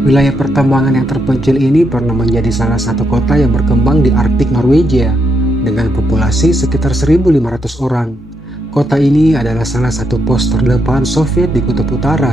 Wilayah pertambangan yang terpencil ini pernah menjadi salah satu kota yang berkembang di Arktik Norwegia dengan populasi sekitar 1.500 orang. Kota ini adalah salah satu pos terdepan Soviet di Kutub Utara.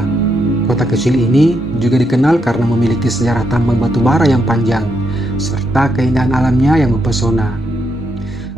Kota kecil ini juga dikenal karena memiliki sejarah tambang batu bara yang panjang, serta keindahan alamnya yang mempesona.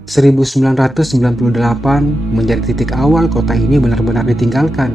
1998 menjadi titik awal kota ini benar-benar ditinggalkan,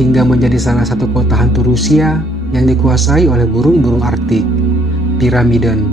hingga menjadi salah satu kota hantu Rusia yang dikuasai oleh burung-burung Arktik, Pyramiden.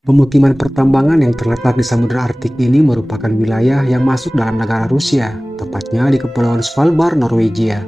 Pemukiman pertambangan yang terletak di Samudra Arktik ini merupakan wilayah yang masuk dalam negara Rusia, tepatnya di Kepulauan Svalbard, Norwegia.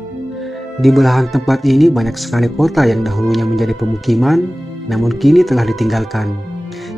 Di belahan tempat ini banyak sekali kota yang dahulunya menjadi pemukiman, namun kini telah ditinggalkan.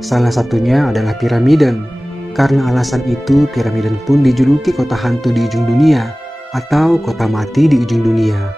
Salah satunya adalah Pyramiden. Karena alasan itu, Pyramiden pun dijuluki kota hantu di ujung dunia atau kota mati di ujung dunia.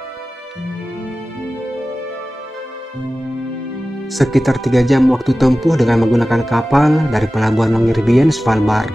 Sekitar tiga jam waktu tempuh dengan menggunakan kapal dari pelabuhan Longyearbyen, Svalbard.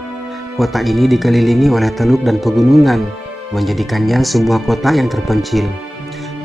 Kota ini dikelilingi oleh teluk dan pegunungan, menjadikannya sebuah kota yang terpencil.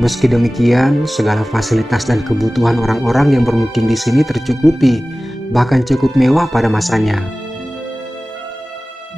Meski demikian, segala fasilitas dan kebutuhan orang-orang yang bermukim di sini tercukupi, bahkan cukup mewah pada masanya.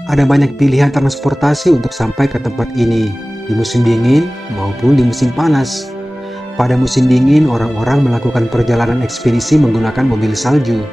Ada banyak pilihan transportasi untuk sampai ke tempat ini, di musim dingin maupun di musim panas. Pada musim dingin, orang-orang melakukan perjalanan ekspedisi menggunakan mobil salju.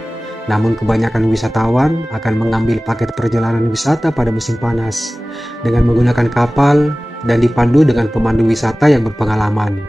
Namun kebanyakan wisatawan akan mengambil paket perjalanan wisata pada musim panas dengan menggunakan kapal dan dipandu dengan pemandu wisata yang berpengalaman.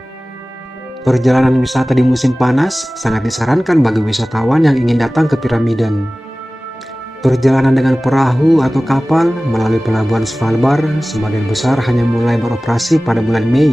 Perjalanan wisata di musim panas sangat disarankan bagi wisatawan yang ingin datang ke Piramiden. Perjalanan dengan perahu atau kapal melalui pelabuhan Svalbard sebagian besar hanya mulai beroperasi pada bulan Mei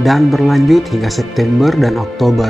dan berlanjut hingga September dan Oktober.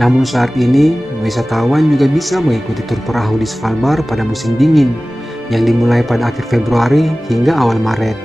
Namun saat ini, wisatawan juga bisa mengikuti tur perahu di Svalbard pada musim dingin yang dimulai pada akhir Februari hingga awal Maret.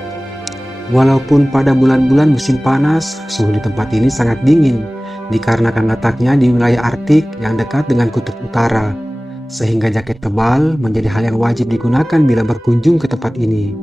Walaupun pada bulan-bulan musim panas, suhu di tempat ini sangat dingin dikarenakan letaknya di wilayah Arktik yang dekat dengan kutub utara sehingga jaket tebal menjadi hal yang wajib digunakan bila berkunjung ke tempat ini.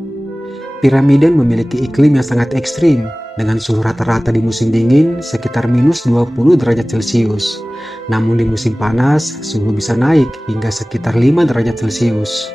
Piramiden memiliki iklim yang sangat ekstrim, dengan suhu rata-rata di musim dingin sekitar minus 20 derajat Celcius. Namun di musim panas, suhu bisa naik hingga sekitar 5 derajat Celcius.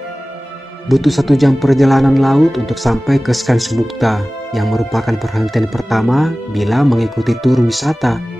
Butuh satu jam perjalanan laut untuk sampai ke Skansbukta, yang merupakan perhentian pertama bila mengikuti tur wisata.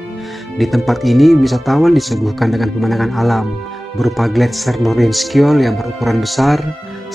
Di tempat ini, wisatawan disuguhkan dengan pemandangan alam, berupa gletser Nordenskjöld yang berukuran besar,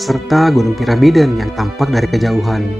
serta Gunung Piramiden yang tampak dari kejauhan.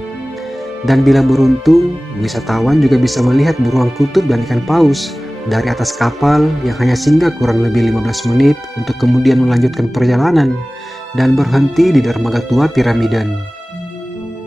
Dan bila beruntung, wisatawan juga bisa melihat beruang kutub dan ikan paus dari atas kapal yang hanya singgah kurang lebih 15 menit untuk kemudian melanjutkan perjalanan dan berhenti di dermaga tua Piramiden.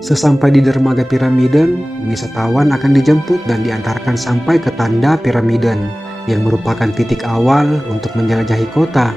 Sesampai di dermaga Piramiden, wisatawan akan dijemput dan diantarkan sampai ke tanda Piramiden yang merupakan titik awal untuk menjelajahi kota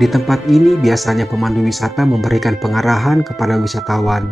di tempat ini biasanya pemandu wisata memberikan pengarahan kepada wisatawan.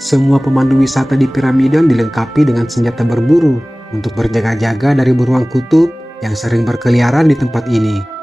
Semua pemandu wisata di Piramiden dilengkapi dengan senjata berburu untuk berjaga-jaga dari beruang kutub yang sering berkeliaran di tempat ini.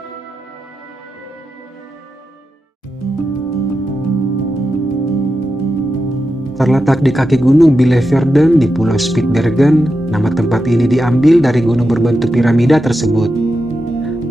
Terletak di kaki gunung Billefjorden di Pulau Spitsbergen, nama tempat ini diambil dari gunung berbentuk piramida tersebut.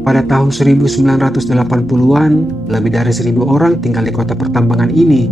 Pada tahun 1980-an, lebih dari seribu orang tinggal di kota pertambangan ini,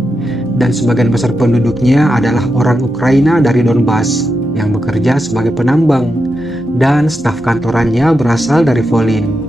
dan sebagian besar penduduknya adalah orang Ukraina dari Donbas yang bekerja sebagai penambang, dan staf kantorannya berasal dari Volin.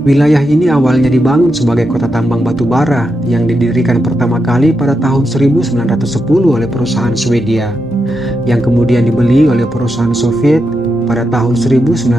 Wilayah ini awalnya dibangun sebagai kota tambang batu bara yang didirikan pertama kali pada tahun 1910 oleh perusahaan Swedia, yang kemudian dibeli oleh perusahaan Soviet pada tahun 1941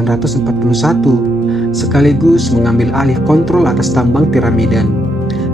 sekaligus mengambil alih kontrol atas tambang piramiden.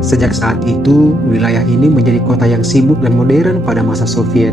Sejak saat itu, wilayah ini menjadi kota yang sibuk dan modern pada masa Soviet.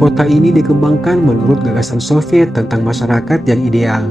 Kota ini dikembangkan menurut gagasan Soviet tentang masyarakat yang ideal,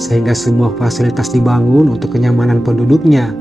sehingga semua fasilitas dibangun untuk kenyamanan penduduknya.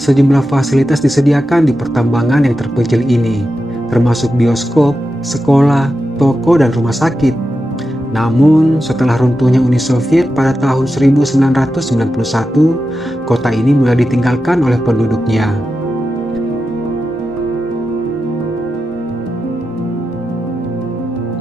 Sejumlah fasilitas disediakan di pertambangan yang terpencil ini, termasuk bioskop, sekolah, toko, dan rumah sakit. Namun, setelah runtuhnya Uni Soviet pada tahun 1991, kota ini mulai ditinggalkan oleh penduduknya.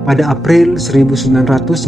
Pada April 1998,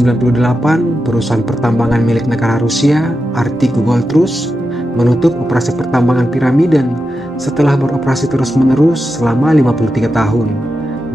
perusahaan pertambangan milik negara Rusia, Arctic Gold Trust, menutup operasi pertambangan piramiden setelah beroperasi terus-menerus selama 53 tahun.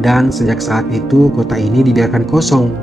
Dan sejak saat itu kota ini dibiarkan kosong.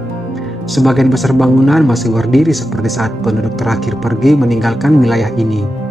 Sebagian besar bangunan masih berdiri seperti saat penduduk terakhir pergi meninggalkan wilayah ini.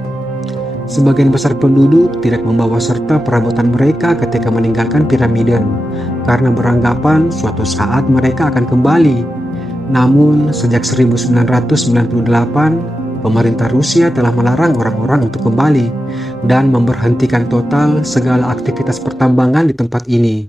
Sebagian besar penduduk tidak membawa serta perabotan mereka ketika meninggalkan piramiden karena beranggapan suatu saat mereka akan kembali. Namun, sejak 1998, pemerintah Rusia telah melarang orang-orang untuk kembali dan memberhentikan total segala aktivitas pertambangan di tempat ini.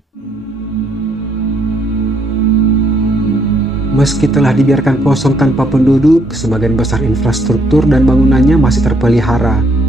Meski telah dibiarkan kosong tanpa penduduk, sebagian besar infrastruktur dan bangunannya masih terpelihara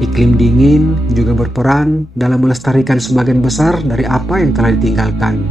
Iklim dingin juga berperan dalam melestarikan sebagian besar dari apa yang telah ditinggalkan.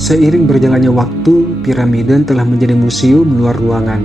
Seiring berjalannya waktu, piramiden telah menjadi museum luar ruangan.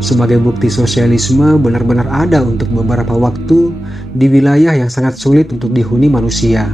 Sebagai bukti sosialisme benar-benar ada untuk beberapa waktu di wilayah yang sangat sulit untuk dihuni manusia.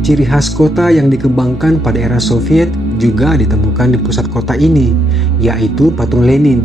Ciri khas kota yang dikembangkan pada era Soviet juga ditemukan di pusat kota ini, yaitu patung Lenin,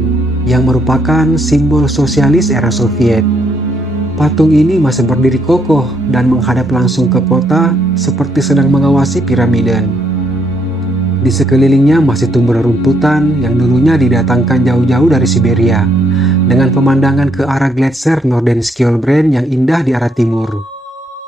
yang merupakan simbol sosialis era Soviet. Patung ini masih berdiri kokoh dan menghadap langsung ke kota seperti sedang mengawasi piramiden. Di sekelilingnya masih tumbuh rumputan yang dulunya didatangkan jauh-jauh dari Siberia, dengan pemandangan ke arah gletser Nordenskjoldbrand yang indah di arah timur.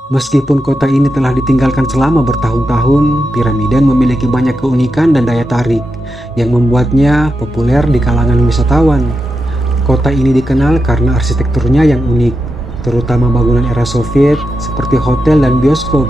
Meskipun kota ini telah ditinggalkan selama bertahun-tahun, piramiden memiliki banyak keunikan dan daya tarik yang membuatnya populer di kalangan wisatawan. Kota ini dikenal karena arsitekturnya yang unik, terutama bangunan era Soviet seperti hotel dan bioskop.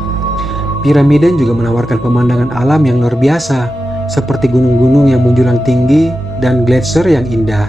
Piramiden juga menawarkan pemandangan alam yang luar biasa, seperti gunung-gunung yang menjulang tinggi dan gletser yang indah.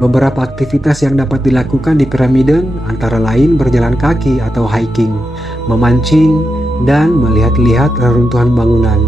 Beberapa aktivitas yang dapat dilakukan di piramiden antara lain berjalan kaki atau hiking, memancing, dan melihat-lihat reruntuhan bangunan.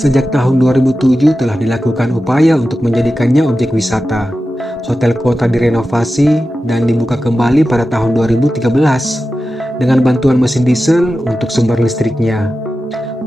Sejak tahun 2007 telah dilakukan upaya untuk menjadikannya objek wisata. Hotel kota direnovasi dan dibuka kembali pada tahun 2013 dengan bantuan mesin diesel untuk sumber listriknya.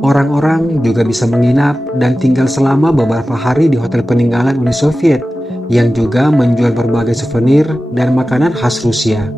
Orang-orang juga bisa menginap dan tinggal selama beberapa hari di hotel peninggalan Uni Soviet yang juga menjual berbagai souvenir dan makanan khas Rusia.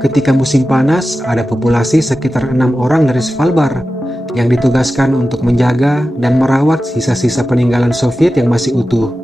Ketika musim panas, ada populasi sekitar enam orang dari Svalbard yang ditugaskan untuk menjaga dan merawat sisa-sisa peninggalan Soviet yang masih utuh.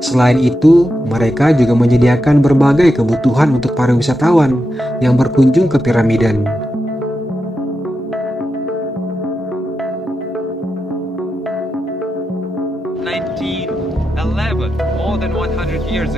Selain itu, mereka juga menyediakan berbagai kebutuhan untuk para wisatawan yang berkunjung ke piramiden.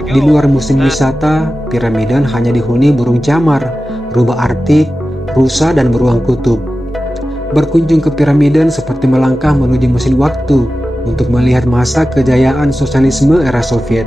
Di luar musim wisata, piramiden hanya dihuni burung camar, rubah artik, rusa, dan beruang kutub. Berkunjung ke piramiden seperti melangkah menuju mesin waktu untuk melihat masa kejayaan sosialisme era Soviet.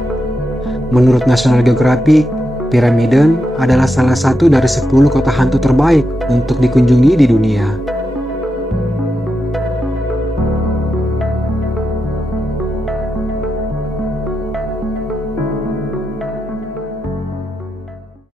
Menurut National Geographic, piramiden adalah salah satu dari 10 kota hantu terbaik untuk dikunjungi di dunia.